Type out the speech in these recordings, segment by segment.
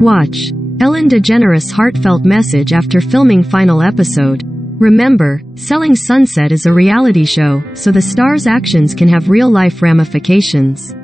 Watch. Ellen DeGeneres' heartfelt message after filming final episode. Remember, Selling Sunset is a reality show, so the star's actions can have real-life ramifications.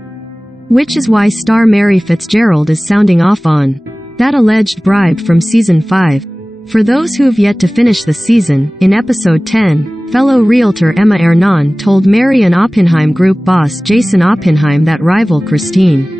Which is why star Mary Fitzgerald is sounding off on that alleged bribe from season 5. For those who've yet to finish the season, in episode 10, fellow realtor Emma Hernan told Mary and Oppenheim Group boss Jason Oppenheim that rival Christine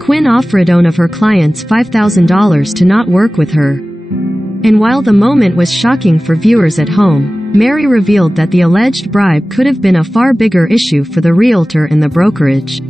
Quinn offered one of her clients $5,000 to not work with her. And while the moment was shocking for viewers at home, Mary revealed that the alleged bribe could have been a far bigger issue for the realtor and the brokerage.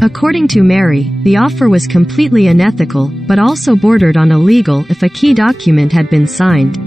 According to Mary, the offer was completely unethical, but also bordered on illegal if a key document had been signed.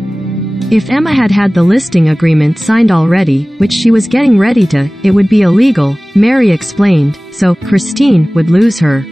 If Emma had had the listing agreement signed already, which she was getting ready to, it would be illegal, Mary explained, so Christine would lose her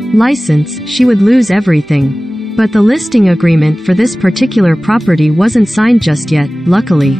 license, she would lose everything. But the listing agreement for this particular property wasn't signed just yet, luckily.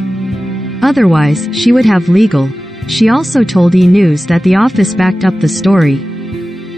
Otherwise, she would have legal. She also told E! News that the office backed up the story.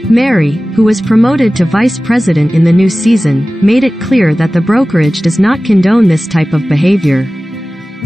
Mary, who was promoted to vice president in the new season, made it clear that the brokerage does not condone this type of behavior.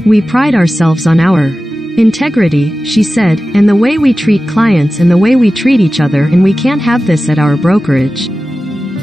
We pride ourselves on our integrity, she said, and the way we treat clients and the way we treat each other and we can't have this at our brokerage.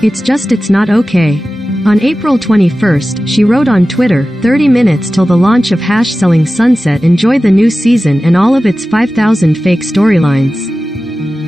It's just it's not okay. On April 21st, she wrote on Twitter, 30 minutes till the launch of Hash Selling Sunset enjoy the new season and all of its 5,000 fake storylines.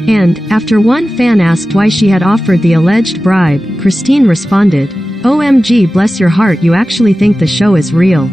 And, after one fan asked why she had offered the alleged bribe, Christine responded, OMG bless your heart you actually think the show is real.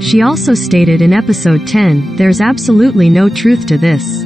She also stated in episode 10, there's absolutely no truth to this.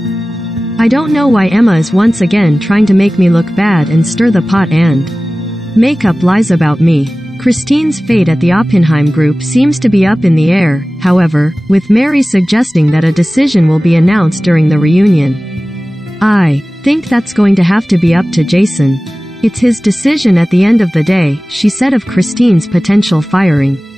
I don't know why Emma is once again trying to make me look bad and stir the pot and make up lies about me. Christine's fate at the Oppenheim Group seems to be up in the air, however, with Mary suggesting that a decision will be announced during the reunion. I think that's going to have to be up to Jason. It's his decision at the end of the day, she said of Christine's potential firing.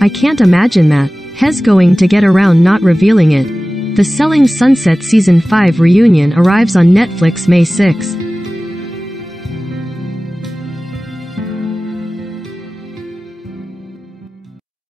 I can't imagine that. Hes going to get around not revealing it. The Selling Sunset Season 5 reunion arrives on Netflix May 6.